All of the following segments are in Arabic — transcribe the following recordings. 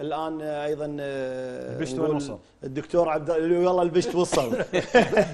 الان أيضا آه، البشت وين وصل؟ الدكتور عبد والله البشت وصل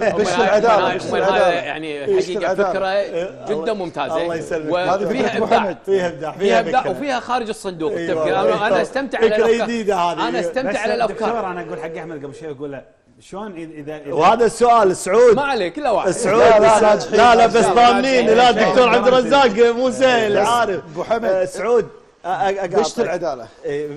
بش العدالة، بش العدالة. يعني حقيقه. فكره جدا ممتازه الله يسلمك. هذه أبو ابداع. فيها ابداع فيها ابداع. وفيها خارج الصندوق التفكير. أنا أنا استمتع على الافكار جديدة هذه. أنا استمتع على الدكتور الافكار أنا أقول حق احمد قبل شوي أقول له شلون اذا اذا وهذا السؤال سعود ما عليه كله واحد سعود لا، لا،. لا لا بس. ضامنين لا. الدكتور عبد. الرزاق مو سهل عارف أبو حمد. آه، سعود. بشت العداله إيه،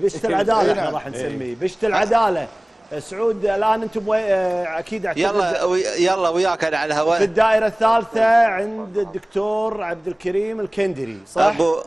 بشت العداله إحنا نعم. راح نسميه. بشت العداله سعود الآن أنتم آه، أكيد يلا يلا وياك أنا على في الهواء الدائرة الثالثة عند الدكتور عبد الكريم الكندري صح؟ ابو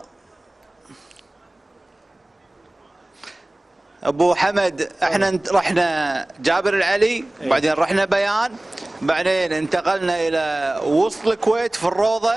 أبو حمد إحنا رحنا جابر العلي بعدين رحنا بيان بعدين انتقلنا إلى وسط الكويت في الروضة.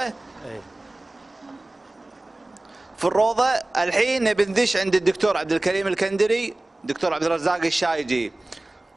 في الروضة. الحين نبي ندش عند الدكتور عبد الكريم الكندري. دكتور عبد الرزاق الشايجي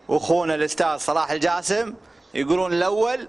وأخونا الأستاذ صلاح الجاسم يقولون الأول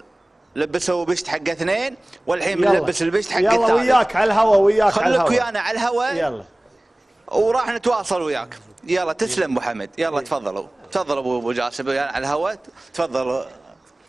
لبسوا بشت حق اثنين والحين يلا. بنلبس البشت حق يلا الثالث. وياك على الهواء وياك على الهواء ويانا على الهواء يلا. وراح نتواصل وياك. يلا تسلم أبو حمد. يلا تفضلوا. تفضل ابو أبو جاسم ويانا على الهواء تفضل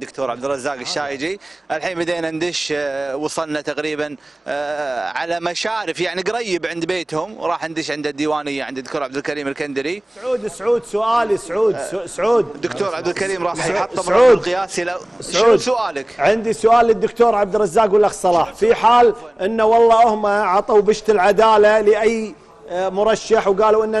دكتور عبد الرزاق الشايجي. الحين بدينا ندش آه، وصلنا تقريبا آه، على مشارف يعني قريب عند بيتهم. وراح ندش عند الديوانية عند الدكتور عبد الكريم الكندري. سعود سعود سؤالي سعود سع- سعود الدكتور عبد الكريم راح سعود- يحط سعود. القياسي لو سعود. سؤالك؟ عندي سؤال للدكتور عبد الرزاق والأخ صلاح. في حال انه والله هم عطوا بشت العدالة لأي آه، مرشح وقالوا إنه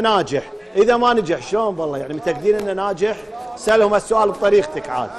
ناجح. إذا ما نجح شلون والله يعني متاكدين إنه ناجح؟ سألهم السؤال بطريقتك عاد.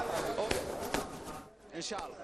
إن شاء الله.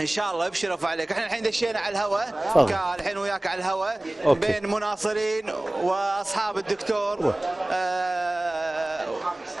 إن شاء الله أبشر أرفع عليك. إحنا الحين دشينا على الهواء. الحين وياك على الهواء. بين مناصرين وأصحاب الدكتور آه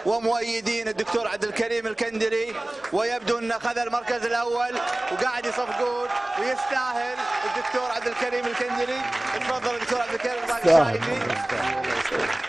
ومؤيدين الدكتور عبد الكريم الكندري. ويبدو انه اخذ المركز الأول وقاعد يصفقون ويستاهل الدكتور عبد الكريم الكندري. تفضل الدكتور عبد الكريم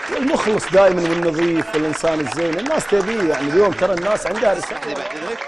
المخلص دائما والنظيف والإنسان الزين. الناس تبيه يعني اليوم ترى الناس عندها رسالة بعد اذنك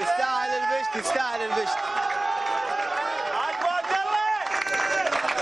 يستاهل البشت يستاهل البشت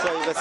شوي بس.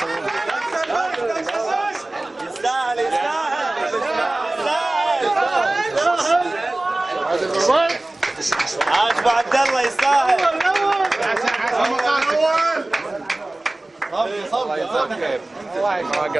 عاجب عبد الله يستاهل.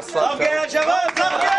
صفقة يا شباب صفقة.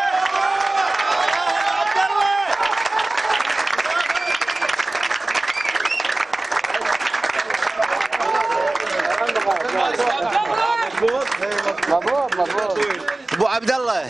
أبو عبد الله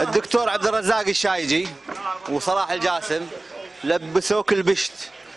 الدكتور عبد الرزاق الشايجي وصلاح الجاسم لبسوك البشت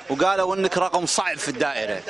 وقالوا إنك رقم صعب في الدائرة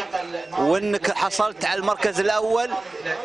وإنك حصلت على المركز الأول.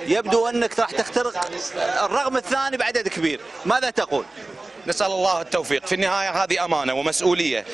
يبدو إنك راح تخترق الرقم الثاني بعدد كبير. ماذا تقول؟ نسأل الله التوفيق. في النهاية هذه أمانة ومسؤولية.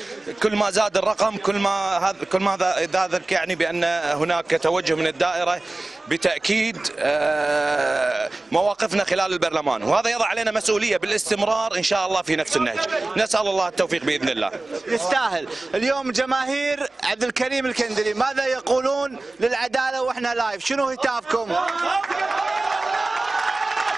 كل ما زاد الرقم كل ما هذا كل ما هذا ذلك يعني بأن هناك توجه من الدائرة بتأكيد آه، مواقفنا خلال البرلمان. وهذا يضع علينا مسؤولية بالاستمرار إن شاء الله في نفس النهج. نسأل الله التوفيق بإذن الله. يستاهل. اليوم جماهير عبد الكريم الكندري ماذا يقولون للعدالة وإحنا لايف شنو هتافكم؟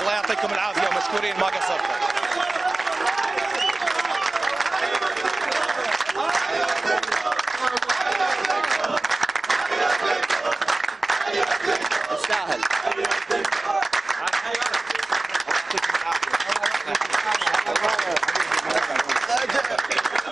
الله يعطيكم العافية ومشكورين ما قصرتوا يستاهل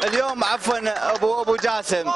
اليوم عفوا ابو أبو جاسم.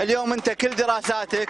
اليوم أنت كل دراساتك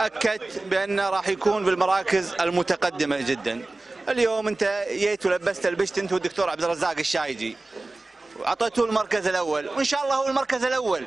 أكدت بانه راح يكون بالمراكز المتقدمة جدا. اليوم أنت جيت ولبست البشت أنت والدكتور عبد الرزاق الشايجي. وعطيتوه المركز الأول وإن شاء الله هو المركز الأول.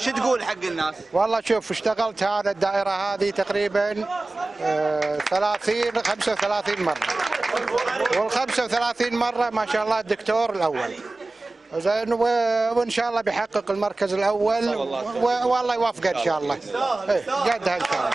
شو تقول حق الناس؟ والله شوف اشتغلت أنا الدائرة هذه تقريبا آه، 30 35 مرة. وال 35 مرة ما شاء الله الدكتور الأول. زين وإن شاء الله بيحقق المركز الأول. والله يوفقه إن شاء الله. إيه، قدها إن شاء الله.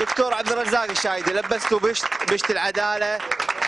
دكتور عبد الرزاق الشايدي لبسته بشت بشت العدالة.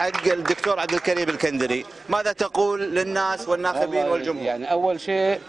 حق الدكتور عبد الكريم الكندري. ماذا تقول للناس والناخبين والجمهور؟ يعني أول شيء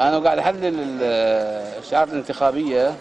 أنا قاعد أحلل ال- الشعار الانتخابية.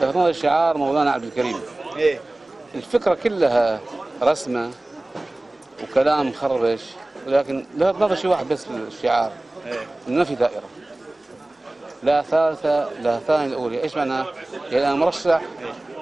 لفت نظر الشعار مولانا عبد الكريم؟ إيه؟ الفكرة كلها رسمة وكلام مخربش ولكن لا نظر شيء واحد بس الشعار إنه ما في دائرة. لا ثالثة لا ثانية الأولى. إيش معناها؟ يعني أنا مرشح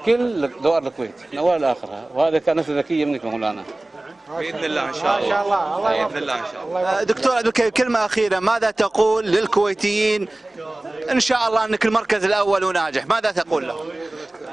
كل دوائر الكويت من اولها لآخرها. وهذا كانت ذكيه منك يا مولانا. بإذن الله إن شاء ما شاء الله. الله بإذن الله إن شاء الله. دكتور عبد الكريم كلمة أخيرة. ماذا تقول للكويتيين؟ إن شاء الله أنك المركز الأول وناجح. ماذا تقول لهم؟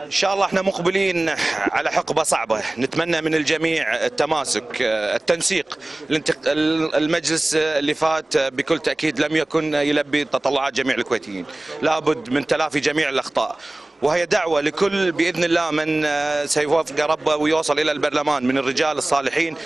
إن شاء الله إحنا مقبلين على حقبة صعبة. نتمنى من الجميع التماسك التنسيق. الانتق- المجلس اللي فات بكل تأكيد لم يكن يلبي تطلعات جميع الكويتيين. لابد من تلافي جميع الأخطاء. وهي دعوة لكل بإذن الله من سيوفق ربه ويوصل إلى البرلمان من الرجال الصالحين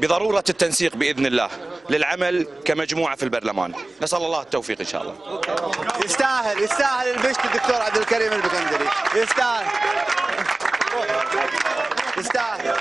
بضرورة التنسيق بإذن الله للعمل كمجموعة في البرلمان. نسأل الله التوفيق إن شاء الله. يستاهل يستاهل البشت الدكتور عبد الكريم البكندري. يستاهل. يستاهل.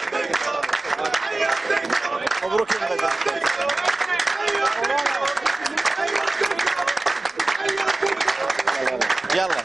مبروك يا غزال. يلا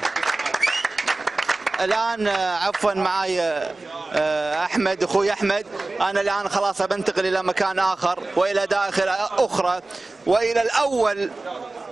الآن آه، عفوا معاي آه، أحمد أخوي أحمد. أنا الآن خلاص بنتقل إلى مكان آخر وإلى داخل أخرى وإلى الأول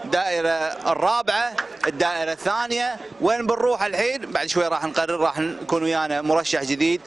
دائرة الرابعة الدائرة الثانية. وين بنروح الحين؟ بعد شوي راح نقرر راح نكون ويانا مرشح جديد.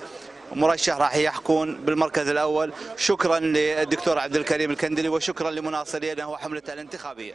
مرشح راح يحكون بالمركز الأول. شكرا للدكتور عبد الكريم الكندلي وشكرا لمناصرينه وحملته الانتخابية.